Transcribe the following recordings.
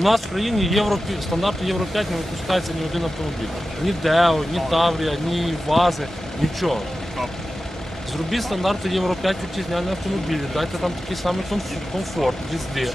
У нас в країні євро, стандарту Євро 5 не випускається ні один автомобіль. Ні Део, ні Таврія, ні Вази, нічого. Зробіть стандарти Євро 5 вітчизняні автомобілі, дайте там такий самий комфорт, їзди.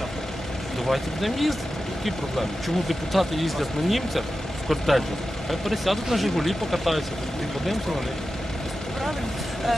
Давайте будемо їздити. Які проблеми? Чому депутати їздять на німцях в кортежі? Хай пересядуть на Жигулі, покатаються і подивимося на них.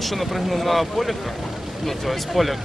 Що напрягну на поляка, ну тобто поляк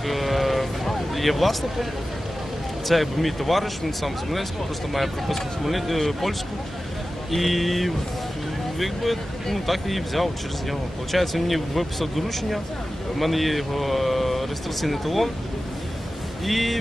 е, є власником. Це якби мій товариш, він сам з Хмельницького, просто має прописку е, польську. І якби ну так і взяв через нього. Получається, мені виписав доручення, в мене є його е, реєстраційний талон. І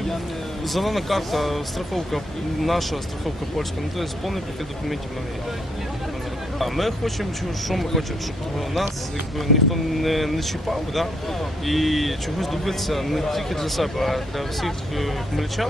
зелена карта, страховка, наша страховка польська, ну тобто повний пакет документів в мене є. А ми хочемо, що- ми хочемо, щоб нас якби, ніхто не, не чіпав, да? і чогось добитися не тільки для себе, а для всіх е, хмельничан,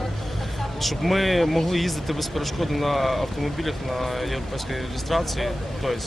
щоб ми могли їздити без перешкоди на автомобілях на європейській реєстрації. Тобто,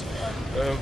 е,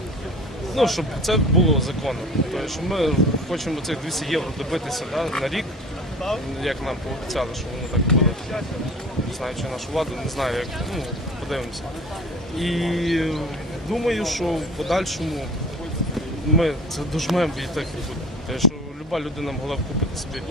ну, щоб це було законно. Тобто, що ми хочемо цих 200 євро добитися да, на рік, як нам пообіцяли, що воно так буде. Знаючи нашу владу, не знаю, як ну, подивимося. І думаю, що в подальшому ми це дожмемо і так і буде. Тому люба людина могла б купити собі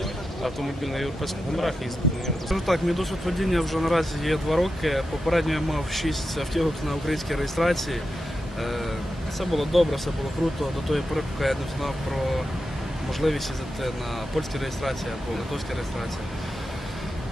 автомобіль на європейських номерах і їздити на. Скажу так, мій досвід водіння вже наразі є два роки. Попередньо я мав шість автівок на українській реєстрації. Е, Все було добре, все було круто. До тої пори, поки я не знав про можливість їздити на польській реєстрації або литовській реєстрації.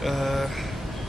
Е,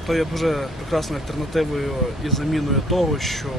То є дуже прекрасною альтернативою і заміною того, що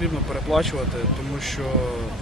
потрібно переплачувати, тому що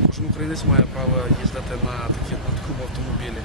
кожен українець має право їздити на, такі, на такому автомобілі.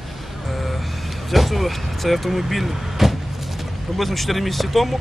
Е, Взяв цей автомобіль приблизно 4 місяці тому.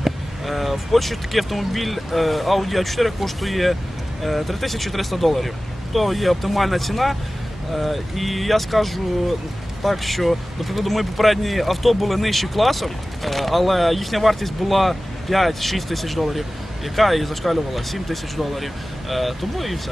Е, В Польщі такий автомобіль е, Audi A4 коштує е, 3300 доларів. То є оптимальна ціна. І я скажу так, що, до прикладу, мої попередні авто були нижчі класом, але їхня вартість була 5-6 тисяч доларів, яка і зашкалювала 7 тисяч доларів. Е, Тому і все.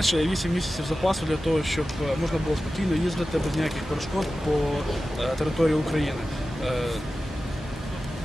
Ще 8 місяців запасу для того, щоб е, можна було спокійно їздити без ніяких перешкод по е, території України.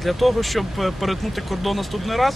Для того, щоб перетнути кордон наступний раз,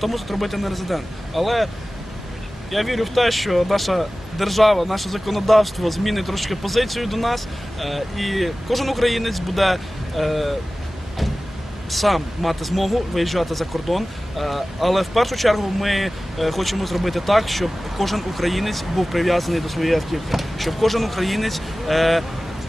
то мусить робити не резидент. Але я вірю в те, що наша держава, наше законодавство змінить трошки позицію до нас, і кожен українець буде сам мати змогу виїжджати за кордон. Е, Але в першу чергу ми е, хочемо зробити так, щоб кожен українець був прив'язаний до своєї автівки, щоб кожен українець е,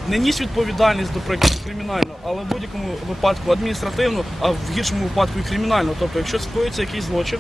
не ніс відповідальність, до прикладу, кримінальну, але в будь-якому випадку адміністративну, а в гіршому випадку і кримінальну. Тобто, якщо скоїться якийсь злочин,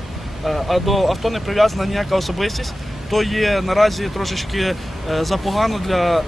а до авто не прив'язана ніяка особистість, то є наразі трошечки запогано для,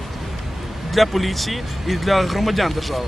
для поліції і для громадян держави.